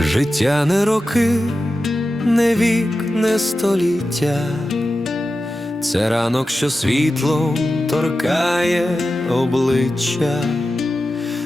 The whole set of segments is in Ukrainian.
Життя не роки, не вік, не століття, це ранок, що світло торкає обличчя,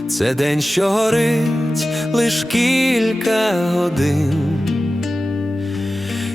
це день, що горить лиш кілька годин.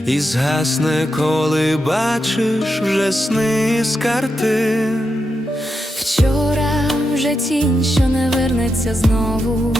І згасне, коли бачиш вже сни з картин. Вчора вже тінь, що не вернеться знову.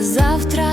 Завтра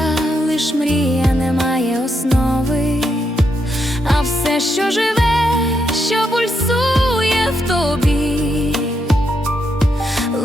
лиш мрія не має основи, а все, що живе, що пульсує в тобі,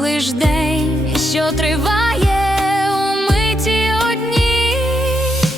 лиш день, що триває у миті одній.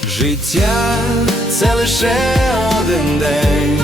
Життя це лише один день,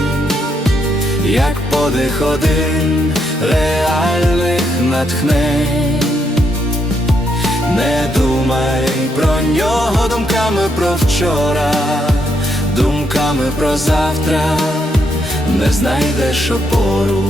як подих один реальних натхнень. Не думай про нього думками про вчора, думками про завтра, не знайдеш опору,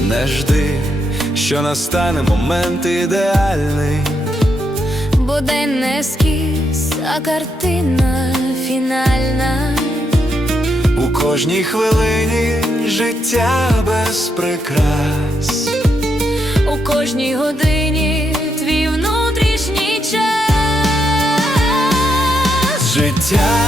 не жди, що настане момент ідеальний. Бо день не ескіз, а картина кожній хвилині життя без прикрас. У кожній годині твій внутрішній час. Життя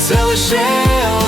це лише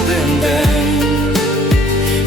один день,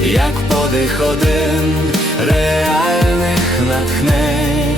як подих один реальних натхнень.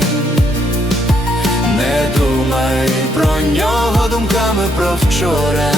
Не думай про нього думками про вчора,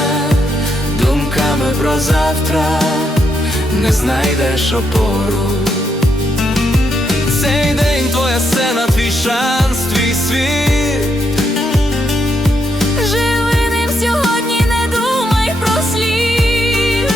про завтра, не знайдеш опору. Цей день твоя сцена, твій шанс, твій світ. Живи ним сьогодні, не думай про слід.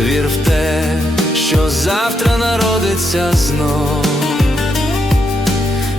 Вір в те, що завтра народиться знов.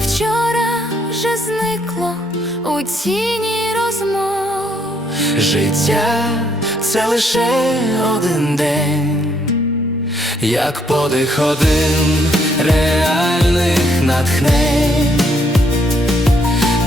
Вчора вже зникло у тіні розмов. Життя це лише один день, як подих один реальних натхнень.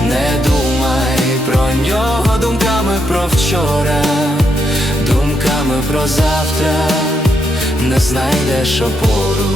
Не думай про нього думками про вчора, думками про завтра, не знайдеш опору.